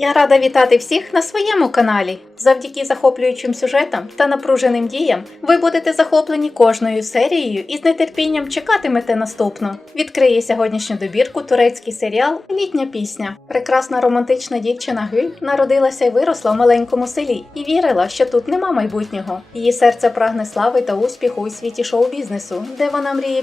Я рада вітати всіх на своєму каналі. Завдяки захоплюючим сюжетам та напруженим діям ви будете захоплені кожною серією і з нетерпінням чекатимете наступну. Відкриє сьогоднішню добірку турецький серіал Літня пісня. Прекрасна романтична дівчина Гюль народилася і виросла в маленькому селі і вірила, що тут нема майбутнього. Її серце прагне слави та успіху у світі шоу-бізнесу, де вона мріє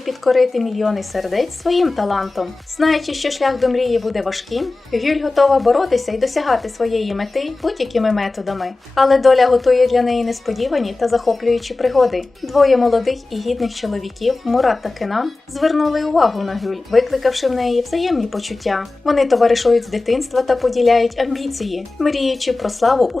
підкорити мільйони сердець своїм талантом. Знаючи, що шлях до мрії буде важким, Гюль готова боротися і досягати своєї мети будь-якими методами. Але доля готує для неї несподівані та захоплюючі пригоди. Двоє молодих і гідних чоловіків, Мурат та Кенан, звернули увагу на Гюль, викликавши в неї взаємні почуття. Вони товаришують з дитинства та поділяють амбіції, мріючи про славу у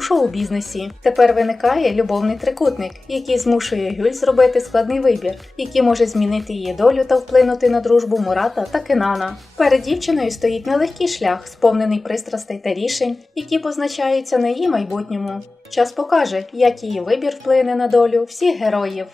шоу-бізнесі. Тепер виникає любовний трикутник, який змушує Гюль зробити складний вибір, який може змінити її долю та вплинути на дружбу Мурата та Кенана. Перед дівчиною стоїть нелегкий шлях, сповнений пристрастей та рішень, які позначаються на її майбутньому. Час покаже, як її вибір вплине на долю всіх героїв.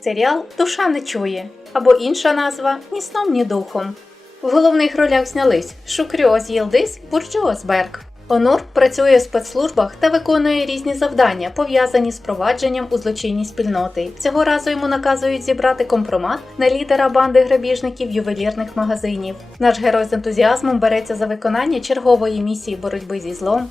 Серіал Душа не чує або інша назва Ні сном, ні духом. В головних ролях знялись Шукрьоз Єлдис, Бурджуаз Берг. Онур працює в спецслужбах та виконує різні завдання, пов'язані з провадженням у злочинній спільноти. Цього разу йому наказують зібрати компромат на лідера банди грабіжників ювелірних магазинів. Наш герой з ентузіазмом береться за виконання чергової місії боротьби зі злом,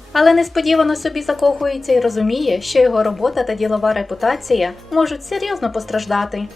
але несподівано собі закохується і розуміє, що його робота та ділова репутація можуть серйозно постраждати.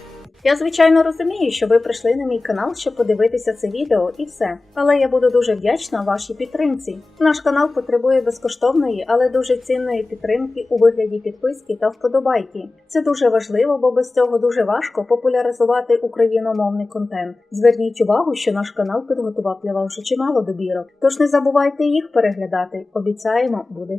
Я звичайно розумію, що ви прийшли на мій канал, щоб подивитися це відео і все. Але я буду дуже вдячна вашій підтримці. Наш канал потребує безкоштовної, але дуже цінної підтримки у вигляді підписки та вподобайки. Це дуже важливо, бо без цього дуже важко популяризувати україномовний контент. Зверніть увагу, що наш канал підготував для вас вже чимало добірок. Тож не забувайте їх переглядати. Обіцяємо, буде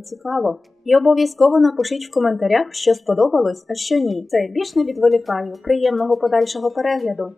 цікаво. І обов'язково напишіть в коментарях, що сподобалось, а що ні. Це більш не відволікаю. Приємного подальшого перегляду.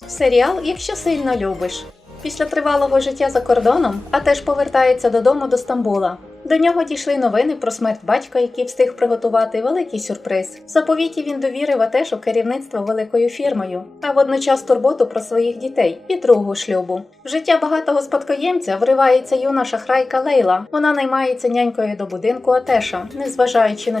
Серіал, якщо сильно любиш. Після тривалого життя за кордоном, а теж повертається додому до Стамбула. До нього дійшли новини про смерть батька, який встиг приготувати великий сюрприз. В заповіті він довірив Атешу керівництво великою фірмою, а водночас турботу про своїх дітей і другу шлюбу. В життя багатого спадкоємця вривається юна шахрайка Лейла. Вона наймається нянькою до будинку Атеша, незважаючи на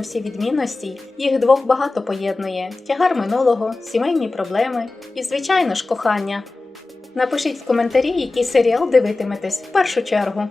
всі відмінності, їх двох багато поєднує: тягар минулого, сімейні проблеми і, звичайно ж, кохання. Напишіть в коментарі, який серіал дивитиметесь в першу чергу.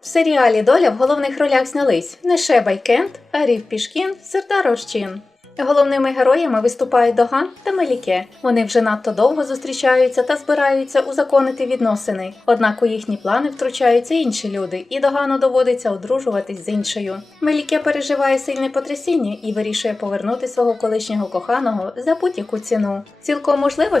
Серіалі Доля в головних ролях знялись Неше Байкент, Арів Пішкін, Сердар Орчин. Головними героями виступають Доган та Меліке. Вони вже надто довго зустрічаються та збираються узаконити відносини. Однак у їхні плани втручаються інші люди, і Догану доводиться одружуватись з іншою. Меліке переживає сильне потрясіння і вирішує повернути свого колишнього коханого за будь-яку ціну. Цілком можливо,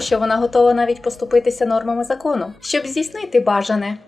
що вона готова навіть поступитися нормами закону, щоб здійснити бажане.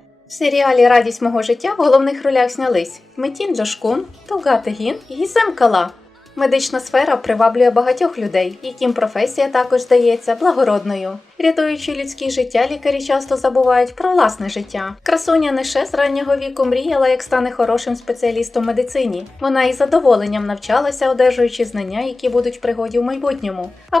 В серіалі Радість мого життя в головних ролях знялись Метін Джошкун, Толга і Гізем Кала. Медична сфера приваблює багатьох людей, яким професія також здається благородною. Рятуючи людське життя, лікарі часто забувають про власне життя. Красуня Неше з раннього віку мріяла, як стане хорошим спеціалістом медицині. Вона із задоволенням навчалася, одержуючи знання, які будуть в пригоді в майбутньому. А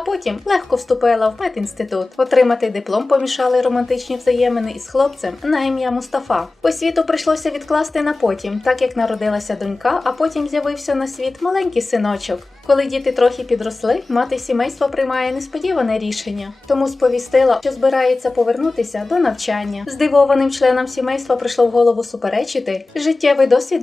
потім легко вступила в медінститут. Отримати диплом помішали романтичні взаємини із хлопцем на ім'я Мустафа. Освіту прийшлося відкласти на потім, так як народилася донька, а потім з'явився на світ маленький синочок. Коли діти трохи підросли, мати сімейства приймає несподіване рішення, тому сповістила, що збирається повернутися до навчання. Здивованим членам сімейства прийшло в голову суперечити. Життєвий досвід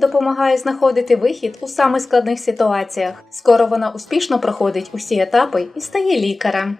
допомагає знаходити вихід у самих складних ситуаціях. Скоро вона успішно проходить усі етапи і стає лікарем.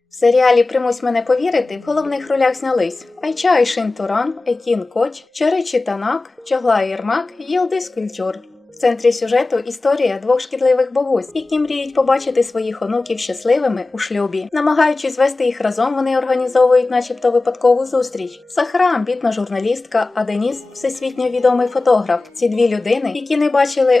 В серіалі Примусь мене повірити в головних ролях знялись Айча Айшин Туран, Екін Коч, Черечі Танак, Чогла Єрмак, Єлдис Культюр. Центрі сюжету історія двох шкідливих бабусь, які мріють побачити своїх онуків щасливими у шлюбі. Намагаючись звести їх разом, вони організовують, начебто, випадкову зустріч. Сахра амбітна журналістка, а Деніс всесвітньо відомий фотограф. Ці дві людини, які не бачили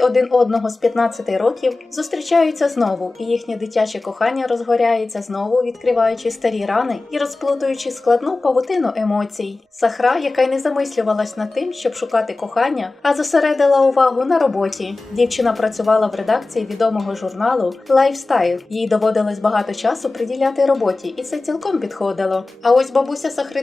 один одного з 15 років, зустрічаються знову, і їхнє дитяче кохання розгоряється знову, відкриваючи старі рани і розплутуючи складну павутину емоцій. Сахра, яка й не замислювалась над тим, щоб шукати кохання, а зосередила увагу на роботі. Роботі. Дівчина працювала в редакції відомого журналу Lifestyle. Їй доводилось багато часу приділяти роботі, і це цілком підходило. А ось бабуся Сахри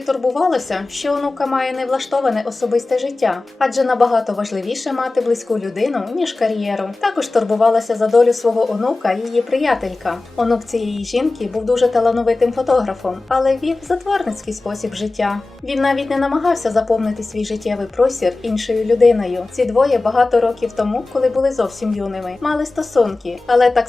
турбувалася, що онука має невлаштоване особисте життя, адже набагато важливіше мати близьку людину ніж кар'єру. Також турбувалася за долю свого онука її приятелька. Онук цієї жінки був дуже талановитим фотографом, але вів затворницький спосіб життя. Він навіть не намагався заповнити свій життєвий простір іншою людиною. Ці двоє багато років коли були зовсім юними, мали стосунки, але так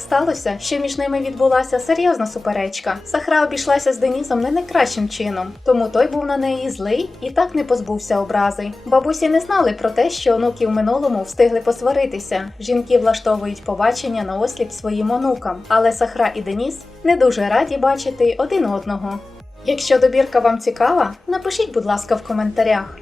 сталося, що між ними відбулася серйозна суперечка. Сахра обійшлася з Денізом не найкращим чином, тому той був на неї злий і так не позбувся образи. Бабусі не знали про те, що онуки в минулому встигли посваритися. Жінки влаштовують побачення на осліп своїм онукам, але Сахра і Деніс не дуже раді бачити один одного. Якщо добірка вам цікава, напишіть, будь ласка, в коментарях.